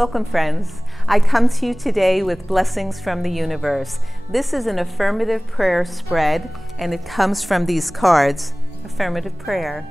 Welcome, friends. I come to you today with blessings from the universe. This is an affirmative prayer spread, and it comes from these cards affirmative prayer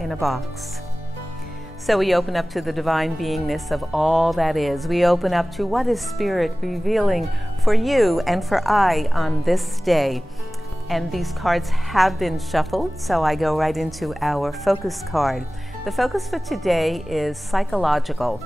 in a box. So we open up to the divine beingness of all that is. We open up to what is Spirit revealing for you and for I on this day. And these cards have been shuffled, so I go right into our focus card. The focus for today is psychological.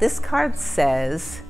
This card says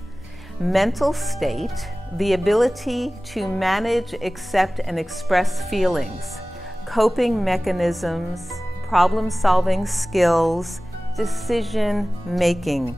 mental state, the ability to manage, accept, and express feelings, coping mechanisms, problem solving skills, decision making,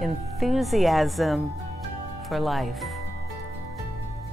enthusiasm for life.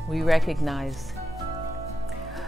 We recognize.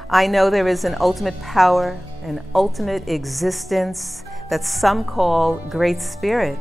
I know there is an ultimate power, an ultimate existence that some call Great Spirit,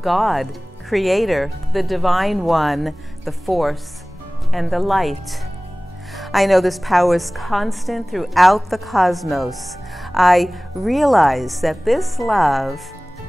God, Creator, the Divine One, the Force, and the Light. I know this power is constant throughout the cosmos. I realize that this love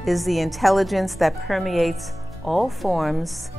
is the intelligence that permeates all forms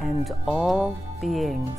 and all beings.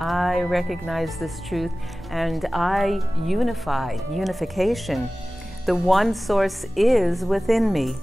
I recognize this truth and I unify, unification. The one source is within me.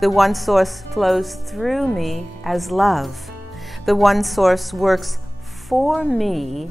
The one source flows through me as love. The one source works for me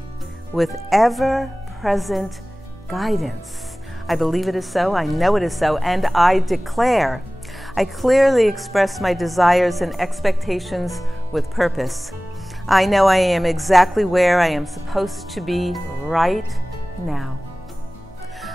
with ever present guidance. I believe it is so, I know it is so, and I declare. I clearly express my desires and expectations with purpose. I know I am exactly where I am supposed to be right now.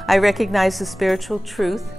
I recognize the spiritual truth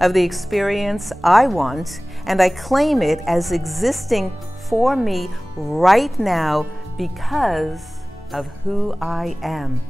of the experience I want and I claim it as existing for me right now because of who I am.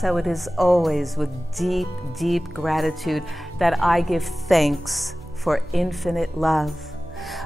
So it is always with deep, deep gratitude that I give thanks for infinite love.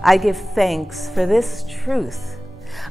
I give thanks for this truth.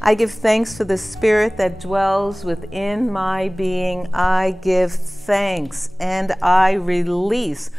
I give thanks for the spirit that dwells within my being. I give thanks and I release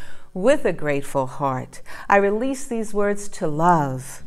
with a grateful heart. I release these words to love,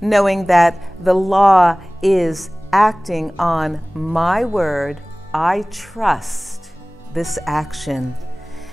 knowing that the law is acting on my word. I trust this action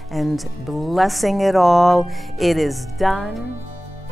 and blessing it all. It is done,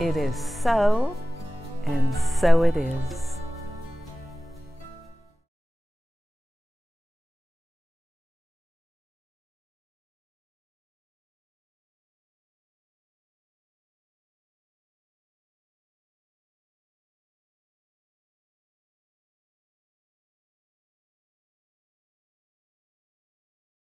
it is so, and so it is.